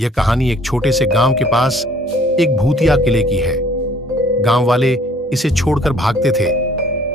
यह कहानी एक छोटे से गाँव के पास एक भूतिया किले की है। गाँव वाले इसे छोड़कर भागते थे।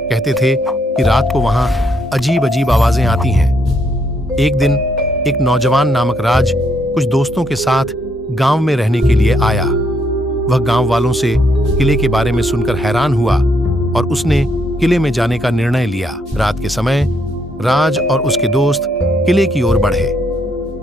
कहते थे कि रात को वहाँ अजीब अजीब आवाज़ें आती हैं। एक दिन एक नौजवान नामक राज कुछ दोस्तों के साथ गाँव में रहने के लिए आया। वह गाँव वालों से किले के बारे में सुनकर हैरान हुआ और उसने किले में जाने का निर्णय लिया। रात के समय राज और उसके दोस्त किले की ओर बढ़े।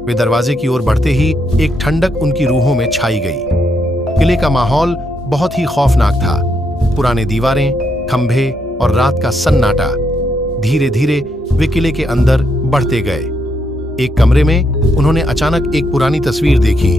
वे दरवाजे की ओर बढ़ते ही एक ठंडक उनकी रूहों में छाई गई। किले का माहौल बहुत ही खौफनाक था। पुराने दीवारें, खंभे और रात का सन्नाटा धीरे धीरे वे किले के अंदर बढ़ते गए। एक कमरे में उन्होंने अचानक एक पुरानी तस्वीर देखी,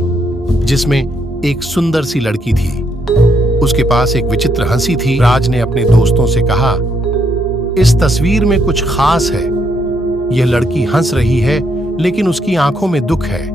जिसमें एक सुंदर सी लड़की थी। उसके पास एक विचित्र हँसी थी। राज ने अपने दोस्तों से कहा, इस तस्वीर में कुछ खास है। यह लड़की हंस रही है लेकिन उसकी आँखों में दुख है।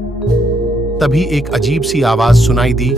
तभी एक अजीब सी आवाज़ सुनाई दी,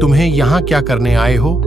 तुम्हें यहाँ क्या करने आए हो?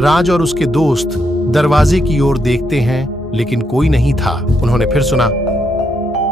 राज और उसके दोस्त दरवाजे की ओर देखते हैं, लेकिन कोई नहीं था। उन्होंने फिर सुना,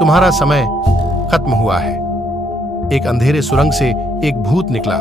तुम्हारा समय खत्म हुआ है। एक अंधेरे सुरंग से एक भूत निकला,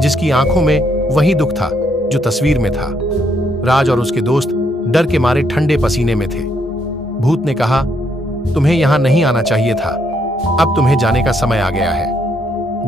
जिसकी आँखों में वही दुख था जो तस्वीर में था। राज और उसके दोस्त डर के मारे ठंडे पसीने में थे। भूत ने कहा तुम्हें यहाँ नहीं आना चाहिए था। अब तुम्हें जाने का समय आ गया है।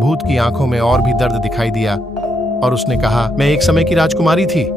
भूत की आँखों में और भी दर्द दिखाई दिया, और उसने कहा, मैं एक समय की राजकुमारी थी,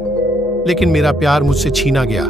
लेकिन मेरा प्यार मुझसे छीना गया,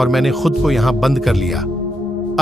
और मैंने खुद को यहाँ बंद कर लिया।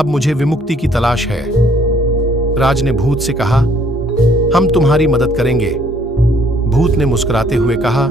अब मुझे विमुक्ति की तलाश है। राज ने भूत से कहा, हम तुम्हारी मदद करेंगे। भूत ने मुस्कुराते हुए कहा,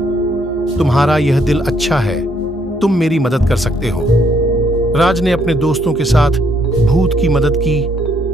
तुम्हारा यह दिल अच्छा है, तुम मेरी मदद कर सकते हो। राज ने अपने दोस्तों के साथ भूत की मदद की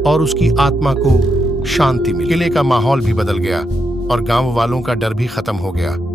और उसकी आत्मा को शांति मिली। किले का माहौल भी बदल गया और गाँव वालों का डर भी खत्म हो गया।